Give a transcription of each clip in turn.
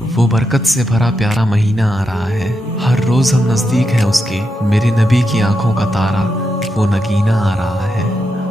वो बरकत से भरा प्यारा महीना आ रहा है। हर रोज हम नज़दीक हैं उसके। मेरे नबी की आँखों का तारा, वो नगीना आ रहा है।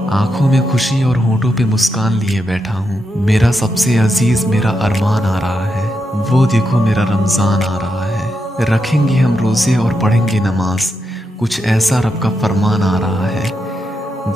आँखों में खुशी और होठों पे मुस्कान लिए बैठा हूँ। मेरा सबसे अज़ीज़, मेरा अरमान आ रहा है। वो देखो मेरा रमज़ान आ रहा है। रखेंगे हम रोज़े और पढ़ेंगे नमाज़। कुछ ऐसा रब का फरमान आ रहा है।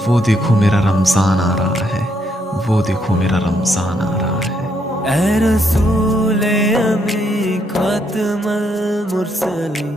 वो देखो मेरा रमज़ान आ रहा है। वो देखो मेरा रमज़ान आ रहा है। रसूल अमी खत्म मुरसली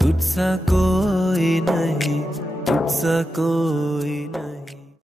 तुझसा कोई नहीं तुझसा कोई नहीं।